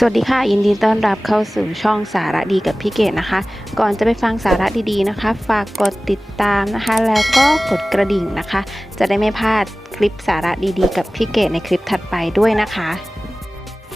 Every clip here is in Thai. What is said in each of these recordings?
สวัสดีค่ะยินดีต้อนรับเข้าสู่ช่องสาระดีกับพี่เกดนะคะ ก่อนจะไปฟังสาระดีๆนะคะ ฝากกดติดตามนะคะ แล้วก็กดกระดิ่งนะคะ จะได้ไม่พลาดคลิปสาระดีๆ กับพี่เกดในคลิปถัดไปด้วยนะคะ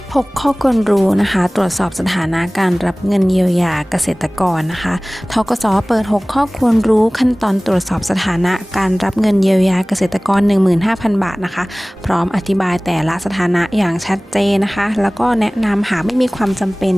6ข้อควรรู้นะคะ ตรวจสอบสถานะการรับเงินเยียวยาเกษตรกรนะคะทกสเปิด 6 ข้อควรรู้ขั้นตอนตรวจสอบสถานะการรับเงินเยียวยาเกษตรกร 15,000 บาทนะคะ พร้อมอธิบายแต่ละสถานะอย่างชัดเจนนะคะ แล้วก็แนะนำหากไม่มีความจำเป็น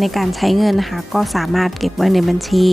ในการใช้เงินนะคะ ก็สามารถเก็บไว้ในบัญชี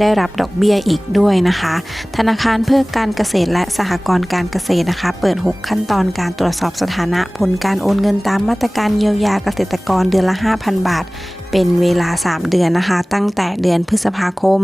ได้รับดอกเบี้ยอีกด้วยนะคะ ธนาคารเพื่อการเกษตรและสหกรณ์การเกษตรนะคะ เปิด 6 ขั้นตอนการตรวจสอบสถานะผลการโอนเงินตามมาตรการเยียวยาเกษตรกรเดือนละ 5,000 บาท เป็นเวลา 3 เดือนนะคะ ตั้งแต่เดือนพฤษภาคม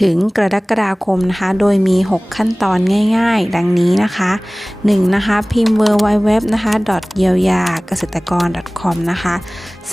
ถึงกรกฎาคมนะคะ โดยมี 6 ขั้นตอนง่าย ๆ ดังนี้นะคะ 1. นะคะ พิมพ์ w w w นะคะเยียวยาเกษตรกร .com นะคะ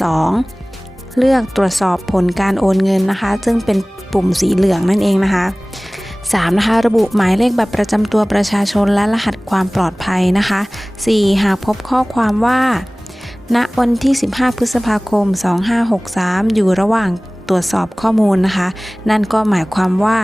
2. เลือกตรวจสอบผลการโอนเงินนะคะ ซึ่งเป็นปุ่มสีเหลืองนั่นเองนะคะ 3. นะคะระบุหมายเลขบัตรประจำตัวประชาชนและรหัสความปลอดภัยนะคะ 4. หากพบข้อความว่า ณวันที่ 15 พฤษภาคม 2563 อยู่ระหว่าง ตรวจสอบข้อมูลนะคะ นั่นก็หมายความว่า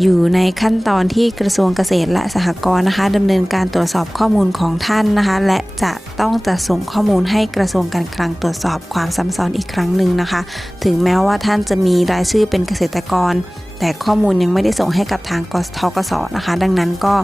อยู่ในขั้นตอนที่กระทรวงเกษตรและสหกรณ์นะคะดำเนินการตรวจสอบข้อมูลของท่านนะคะ และจะต้องจะส่งข้อมูลให้กระทรวงการคลังตรวจสอบความซ้ำซ้อนอีกครั้งหนึ่งนะคะ ถึงแม้ว่าท่านจะมีรายชื่อเป็นเกษตรกรแต่ข้อมูลยังไม่ได้ส่งให้กับทางกสทกสนะคะ ดังนั้นก็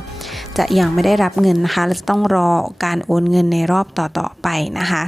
จะยังไม่ได้รับเงินนะคะและจะต้องรอการโอนเงินในรอบต่อๆไปนะคะ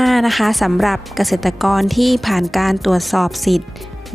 5. นะคะสำหรับเกษตรกรที่ผ่านการตรวจสอบสิทธิ์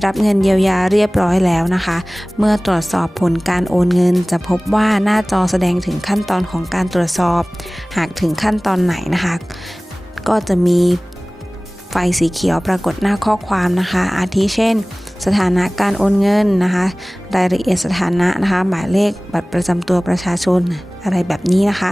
รับเงินเยียวยาเรียบร้อยแล้วนะคะ เมื่อตรวจสอบผลการโอนเงิน จะพบว่าหน้าจอแสดงถึงขั้นตอนของการตรวจสอบ หากถึงขั้นตอนไหนนะคะ ก็จะมีไฟสีเขียวปรากฏหน้าข้อความนะคะ อาทิเช่น สถานะการโอนเงินนะคะ รายละเอียดสถานะนะคะ หมายเลขบัตรประจำตัวประชาชนอะไรแบบนี้นะคะ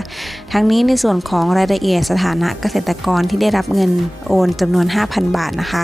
ทั้งนี้ในส่วนของรายละเอียดสถานะเกษตรกรที่ได้รับเงินโอนจำนวน 5,000 บาทนะคะ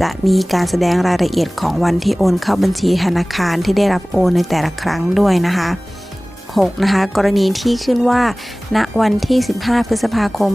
จะมีการแสดงรายละเอียดของวันที่โอนเข้าบัญชีธนาคารที่ได้รับโอนในแต่ละครั้งด้วยนะคะ 6. นะคะ กรณีที่ขึ้นว่า ณ วันที่ 15 พฤษภาคม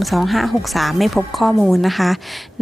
2563 ไม่พบข้อมูลนะคะ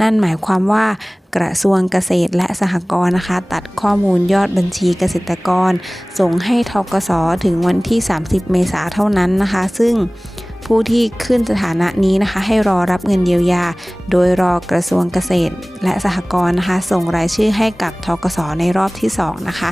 นั่นหมายความว่ากระทรวงเกษตรและสหกรณ์นะคะ ตัดข้อมูลยอดบัญชีเกษตรกร ส่งให้ทกสถึงวันที่ 30 เมษาเท่านั้นนะคะ ซึ่ง ผู้ที่ขึ้นสถานะนี้นะคะ ให้รอรับเงินเยียวยา โดยรอกระทรวงเกษตร และสหกรณ์นะคะ ส่งรายชื่อให้กับทกสในรอบที่ 2 นะคะ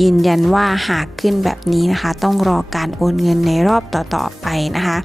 ยืนยันว่าหากขึ้นแบบนี้นะคะ ต้องรอการโอนเงินในรอบต่อๆไปนะคะ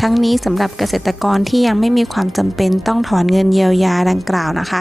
ทั้งนี้สำหรับเกษตรกรที่ยังไม่มีความจำเป็นต้องถอนเงินเยียวยาดังกล่าวนะคะ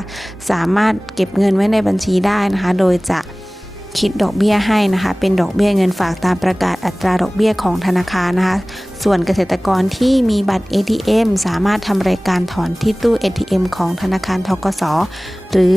สามารถเก็บเงินไว้ในบัญชีได้นะคะ โดยจะ คิดดอกเบี้ยให้นะคะ เป็นดอกเบี้ยเงินฝากตามประกาศอัตราดอกเบี้ยของธนาคารนะคะ ส่วนเกษตรกรที่มีบัตร ATM สามารถทำรายการถอนที่ตู้ ATM ของธนาคารทกสหรือ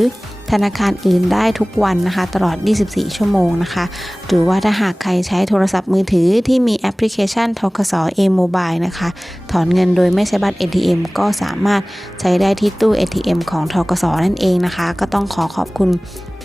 ธนาคารอื่นได้ทุกวันนะคะ ตลอด 24 ชั่วโมงนะคะ หรือว่าถ้าหากใครใช้โทรศัพท์มือถือที่มีแอปพลิเคชันทกส A-Mobile นะคะ ถอนเงินโดยไม่ใช้บัตร ATM ก็สามารถใช้ได้ที่ตู้ ATM ของทกสนั่นเองนะคะ ก็ต้องขอขอบคุณ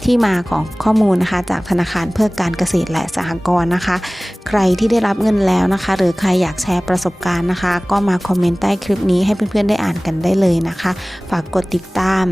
ที่มาของข้อมูลนะคะจากธนาคารเพื่อการเกษตรและสหกรณ์นะคะ ใครที่ได้รับเงินแล้วนะคะ หรือใครอยากแชร์ประสบการณ์นะคะ ก็มาคอมเมนต์ใต้คลิปนี้ให้เพื่อนๆได้อ่านกันได้เลยนะคะ ฝากกดติดตาม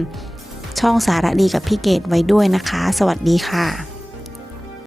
ช่องสาระดีกับพี่เกดไว้ด้วยนะคะ สวัสดีค่ะ